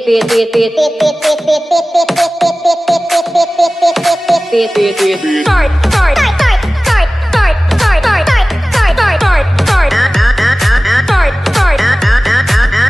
Start, start,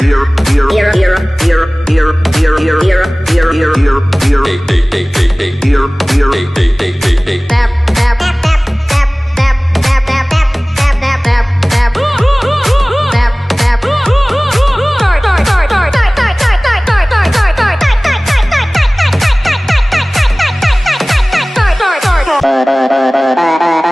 Here, here, here.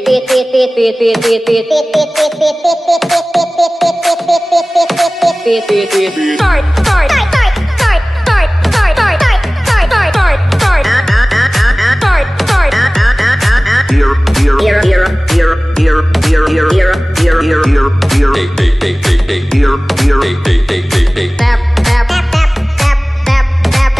Start, start, start.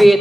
Start,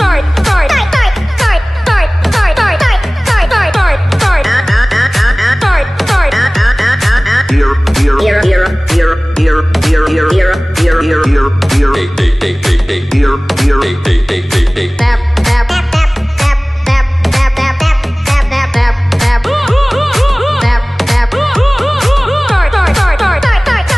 start, start, start.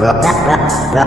Yeah.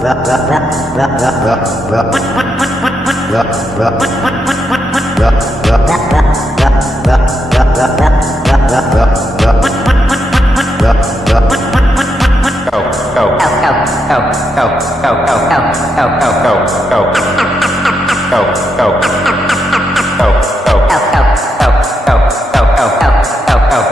Rap, rap, rap, rap, rap, rap, rap, rap, rap, rap, rap, rap,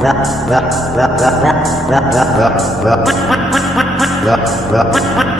Rap, rap, rap, rap, rap, rap, rap, rap, rap, rap, rap, rap, rap, rap,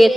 Thank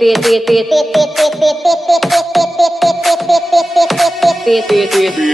you.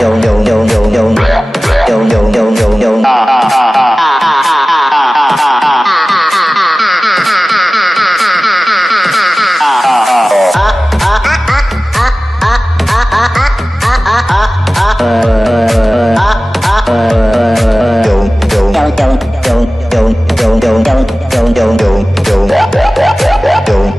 Yo. yo.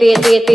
Start, start,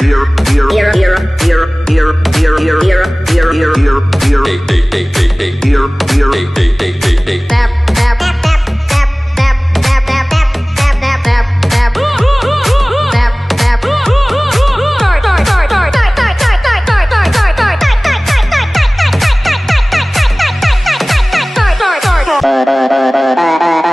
Here, here, here, here, here.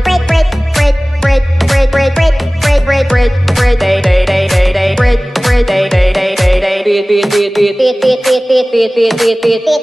break break break break break break break break break break break break day day day day day break break day day day day day beat beat beat beat beat beat beat beat beat beat beat beat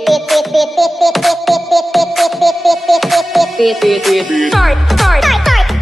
beat beat beat beat start start start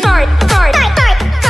Start, start, start, start.